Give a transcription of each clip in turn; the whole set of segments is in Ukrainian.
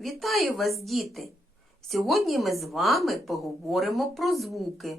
Вітаю вас, діти! Сьогодні ми з вами поговоримо про звуки.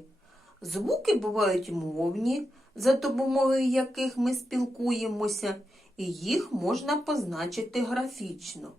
Звуки бувають мовні, за допомогою яких ми спілкуємося, і їх можна позначити графічно.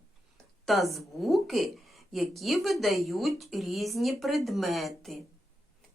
Та звуки, які видають різні предмети.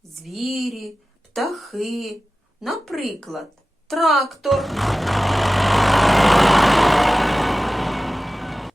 Звірі, птахи, наприклад, трактор.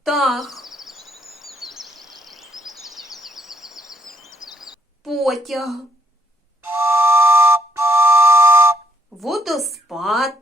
Птах. Потяг. Водоспад.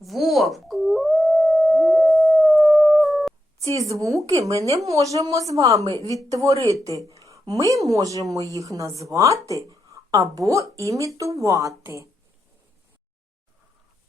Вовк. Ці звуки ми не можемо з вами відтворити. Ми можемо їх назвати або імітувати.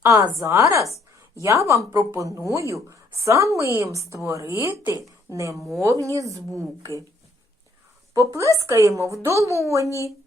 А зараз я вам пропоную самим створити немовні звуки. Поплескаємо в долоні.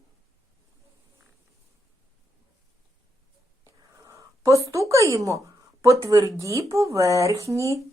Постукаємо по твердій поверхні.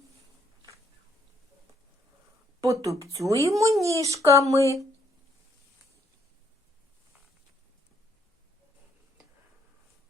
Потупцюємо ніжками.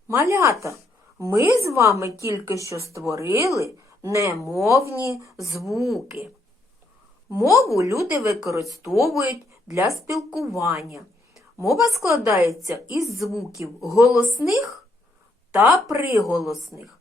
Малята, ми з вами тільки що створили немовні звуки. Мову люди використовують для спілкування. Мова складається із звуків голосних та приголосних.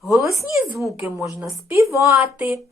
Голосні звуки можна співати.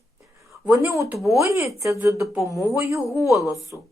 Вони утворюються за допомогою голосу.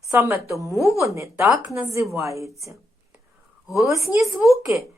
Саме тому вони так називаються. Голосні звуки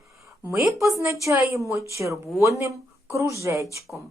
ми позначаємо червоним кружечком.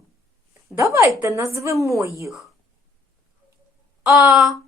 Давайте назвемо їх А,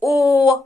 О,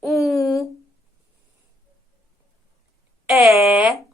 У, Е,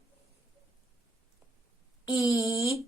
І,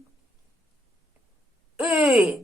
И.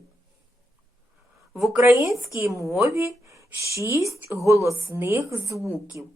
В українській мові шість голосних звуків.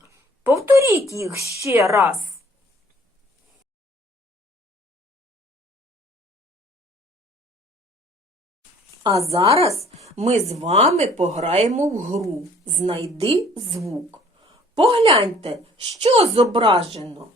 Повторіть їх ще раз. А зараз ми з вами пограємо в гру Знайди звук. Погляньте, що зображено.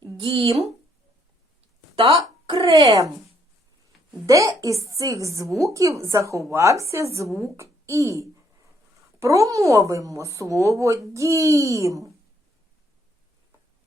Дім та крем. Де із цих звуків заховався звук І? Промовимо слово дім.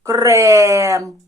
Крем.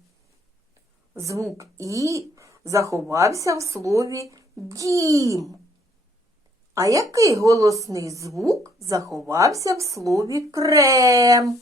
Звук І заховався в слові дім. А який голосний звук заховався в слові крем?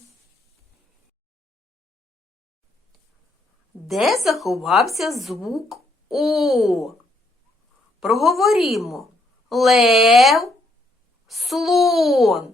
Де заховався звук О? Проговорімо лев, слон.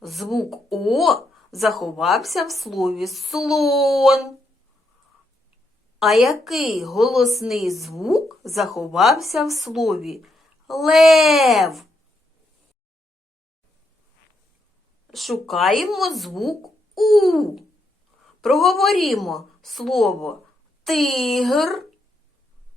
Звук О заховався в слові слон. А який голосний звук заховався в слові лев? Шукаємо звук У. Проговорімо слово тигр,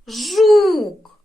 жук.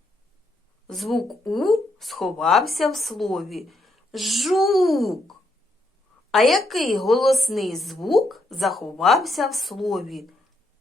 Звук У сховався в слові жук. А який голосний звук заховався в слові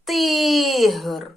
тигр?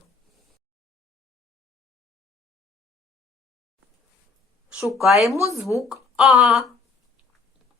Шукаємо звук А.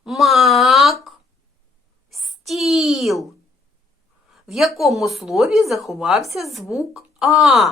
Мак, стіл. В якому слові заховався звук А?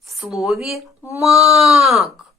В слові мак.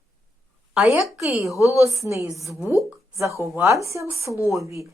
А який голосний звук заховався в слові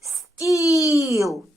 стіл?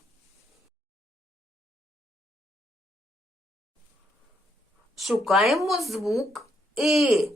Шукаємо звук И.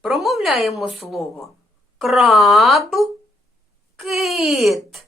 Промовляємо слово краб, кит.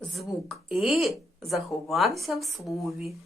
Звук И заховався в слові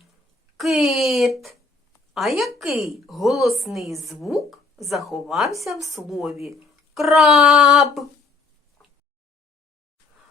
кит. А який голосний звук заховався в слові краб?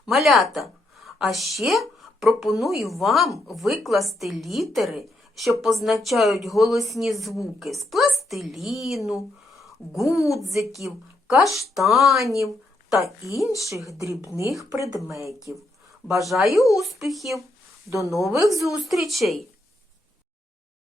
Малята, а ще пропоную вам викласти літери, що позначають голосні звуки з пластиліну, гудзиків, каштанів та інших дрібних предметів. Бажаю успіхів! До нових зустрічей!